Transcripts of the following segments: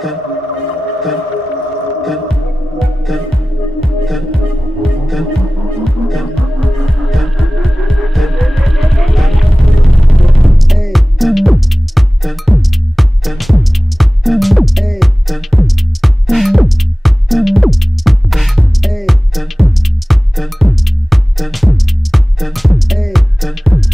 Thank you.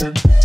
Jackson.